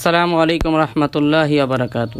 আসসালামু আলাইকুম রহমতুল্লাহি আবরাকাতু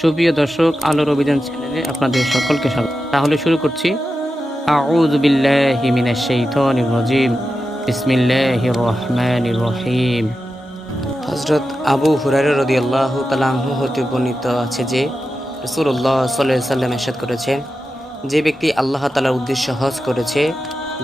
সুপ্রিয় দর্শক, আলোর অভিযান চ্যানেলে আপনাদের সকলকে স্বাগত। তাহলে শুরু করছি। হযরত আবু হুরায়রা রাদিয়াল্লাহু তাআলা আনহু হতে বর্ণিত আছে যে আলাইহি সাল্লাম ইরশাদ করেছেন। যে ব্যক্তি আল্লাহ তাআলার উদ্দেশ্যে হজ করেছে,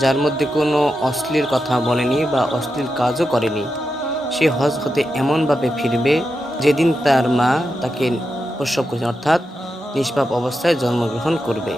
যার মধ্যে কোনো অশ্লীল কথা বলেনি বা অশ্লীল কাজও করেনি। সে হজ হতে এমনভাবে ফিরবে যেদিন তার মা তাকে প্রসব করেছে, অর্থাৎ নিষ্পাপ অবস্থায় জন্মগ্রহণ করবে।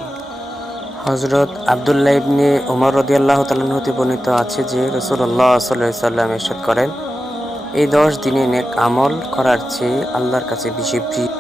হজরত আবদুল্লাহ ইবনে ওমর রদিয়াল্লাহ তালন হতে বর্ণিত আছে যে রসুল্লাহ সাল্লাহ সাল্লাম এরশাদ করেন, এই দশ দিনে নেক আমল করার চেয়ে আল্লাহর কাছে বেশি প্রিয়।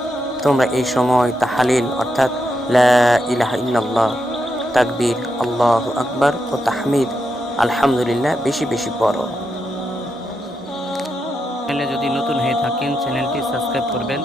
তোমরা এই সময় তাহালিল, অর্থাৎ লা ইলাহা ইল্লাল্লাহ, তাকবীর, আল্লাহ আকবার ও তাহমিদ, আলহামদুলিল্লাহ, বেশি বেশি পড়ো। চ্যানেলে যদি নতুন হয়ে থাকেন, চ্যানেলটি সাবস্ক্রাইব করবেন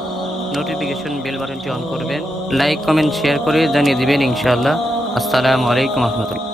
নোটিফিকেশন বেল বাটনটি অন করবেন লাইক কমেন্ট শেয়ার করে জানিয়ে দিবেন ইনশাআল্লাহ। আসসালামু আলাইকুম রহমতুল্লাহ।